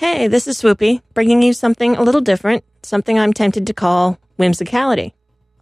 Hey, this is Swoopy, bringing you something a little different, something I'm tempted to call whimsicality.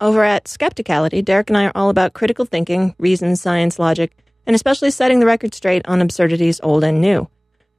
Over at Skepticality, Derek and I are all about critical thinking, reason, science, logic, and especially setting the record straight on absurdities old and new.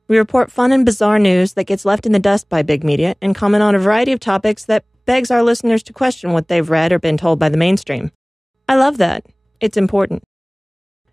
We report fun and bizarre news that gets left in the dust by big media and comment on a variety of topics that begs our listeners to question what they've read or been told by the mainstream. I love that. It's important.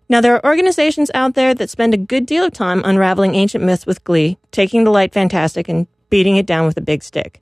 Now, there are organizations out there that spend a good deal of time unraveling ancient myths with glee, taking the light fantastic and beating it down with a big stick.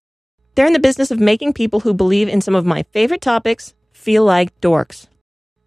They're in the business of making people who believe in some of my favorite topics feel like dorks.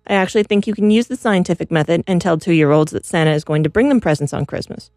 I actually think you can use the scientific method and tell two year olds that Santa is going to bring them presents on Christmas.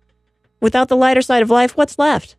Without the lighter side of life, what's left?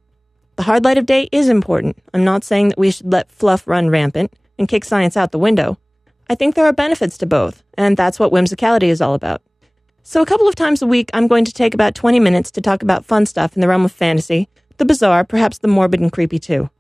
The hard light of day is important. I'm not saying that we should let fluff run rampant and kick science out the window. I think there are benefits to both, and that's what whimsicality is all about. So, a couple of times a week, I'm going to take about 20 minutes to talk about fun stuff in the realm of fantasy, the bizarre, perhaps the morbid and creepy too.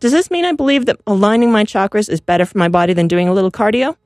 Does this mean I believe that aligning my chakras is better for my body than doing a little cardio?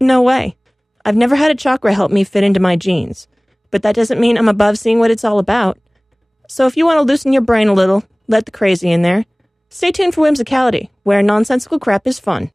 No way. I've never had a chakra help me fit into my jeans, but that doesn't mean I'm above seeing what it's all about. So, if you want to loosen your brain a little, let the crazy in there, stay tuned for Whimsicality, where nonsensical crap is fun.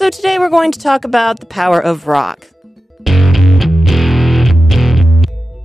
So, today we're going to talk about the power of rock.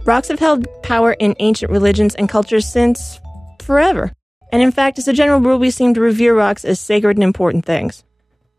Rocks have held power in ancient religions and cultures since forever. And in fact, as a general rule, we seem to revere rocks as sacred and important things.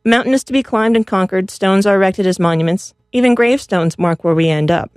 Mountain is to be climbed and conquered, stones are erected as monuments, even gravestones mark where we end up.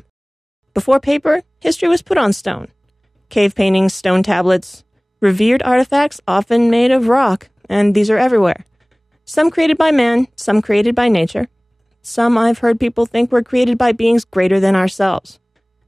Before paper, history was put on stone. Cave paintings, stone tablets, revered artifacts often made of rock, and these are everywhere. Some created by man, some created by nature. Some I've heard people think were created by beings greater than ourselves.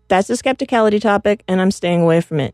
That's a skepticality topic, and I'm staying away from it.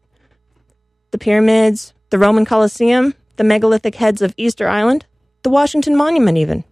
The pyramids, the Roman Colosseum, the megalithic heads of Easter Island, the Washington Monument, even.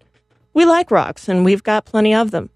We like rocks, and we've got plenty of them.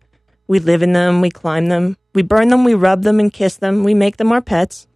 We live in them, we climb them, we burn them, we rub them and kiss them, we make them our pets.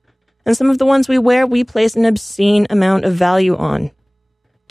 And some of the ones we wear, we place an obscene amount of value on.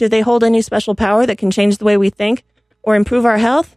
Do they hold any special power that can change the way we think or improve our health?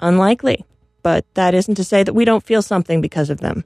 Unlikely, but that isn't to say that we don't feel something because of them.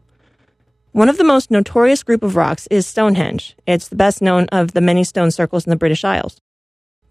One of the most notorious group of rocks is Stonehenge. It's the best known of the many stone circles in the British Isles.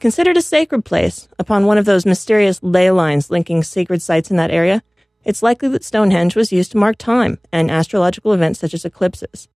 Considered a sacred place upon one of those mysterious ley lines linking sacred sites in that area, it's likely that Stonehenge was used to mark time and astrological events such as eclipses.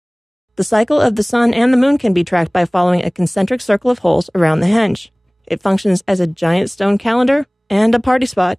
The cycle of the sun and the moon can be tracked by following a concentric circle of holes around the henge. It functions as a giant stone calendar and a party spot.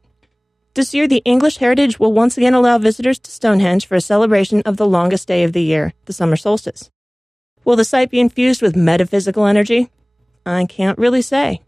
This year, the English Heritage will once again allow visitors to Stonehenge for a celebration of the longest day of the year, the summer solstice. Will the site be infused with metaphysical energy? I can't really say.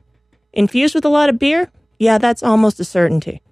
Infused with a lot of beer? Yeah, that's almost a certainty.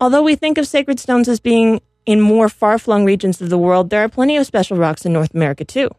Although we think of sacred stones as being in more far flung regions of the world, there are plenty of special rocks in North America too.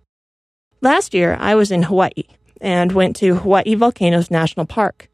Last year, I was in Hawaii and went to Hawaii Volcanoes National Park.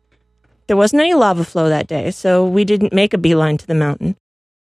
There wasn't any lava flow that day, so we didn't make a beeline to the mountain.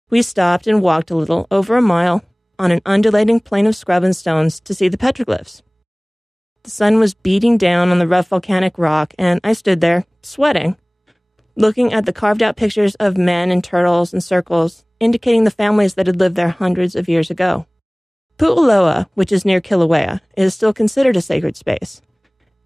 We stopped and walked a little, over a mile, on an undulating plain of scrub and stones to see the petroglyphs. The sun was beating down on the rough volcanic rock, and I stood there, sweating, looking at the carved out pictures of men and turtles and circles, indicating the families that had lived there hundreds of years ago. Pu'uloa, which is near Kilauea, is still considered a sacred space.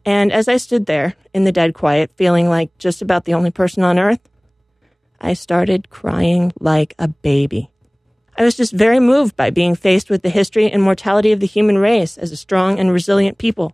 And as I stood there in the dead quiet, feeling like just about the only person on earth, I started crying like a baby. I was just very moved by being faced with the history and mortality of the human race as a strong and resilient people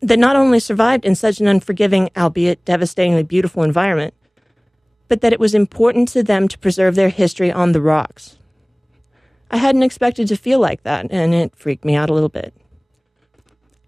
that not only survived in such an unforgiving, albeit devastatingly beautiful environment, but that it was important to them to preserve their history on the rocks. I hadn't expected to feel like that, and it freaked me out a little bit.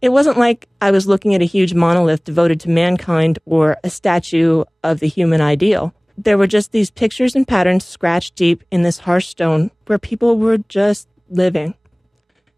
It wasn't like I was looking at a huge monolith devoted to mankind or a statue of the human ideal. There were just these pictures and patterns scratched deep in this harsh stone where people were just living.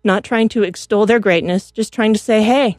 Not trying to extol their greatness, just trying to say, hey,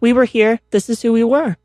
we were here, this is who we were.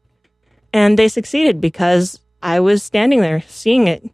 And they succeeded because I was standing there seeing it.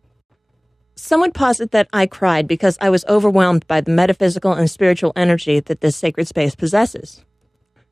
Some would posit that I cried because I was overwhelmed by the metaphysical and spiritual energy that this sacred space possesses.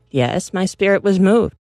Yes, my spirit was moved,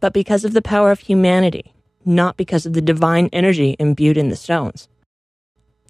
but because of the power of humanity, not because of the divine energy imbued in the stones.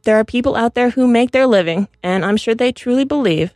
There are people out there who make their living, and I'm sure they truly believe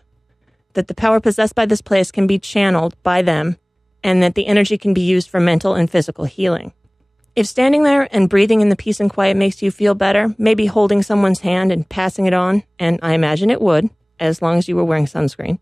that the power possessed by this place can be channeled by them and that the energy can be used for mental and physical healing. If standing there and breathing in the peace and quiet makes you feel better, maybe holding someone's hand and passing it on, and I imagine it would, as long as you were wearing sunscreen,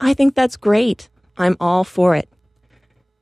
I think that's great. I'm all for it.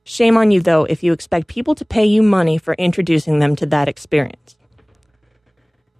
Shame on you, though, if you expect people to pay you money for introducing them to that experience.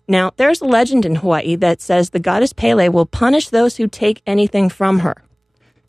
Now, there's a legend in Hawaii that says the goddess Pele will punish those who take anything from her.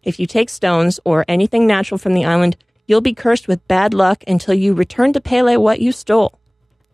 If you take stones or anything natural from the island, you'll be cursed with bad luck until you return to Pele what you stole.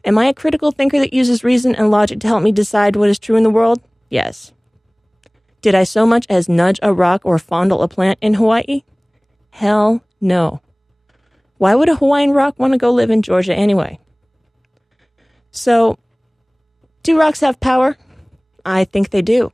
Am I a critical thinker that uses reason and logic to help me decide what is true in the world? Yes. Did I so much as nudge a rock or fondle a plant in Hawaii? Hell no. Why would a Hawaiian rock want to go live in Georgia anyway? So, do rocks have power? I think they do.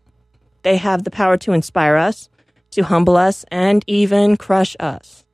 They have the power to inspire us, to humble us, and even crush us.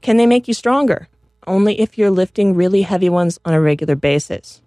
Can they make you stronger? Only if you're lifting really heavy ones on a regular basis.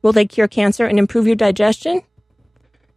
Will they cure cancer and improve your digestion?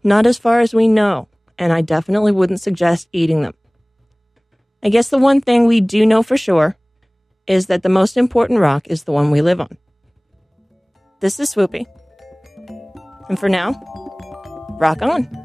Not as far as we know, and I definitely wouldn't suggest eating them. I guess the one thing we do know for sure is that the most important rock is the one we live on. This is Swoopy. And for now, rock on.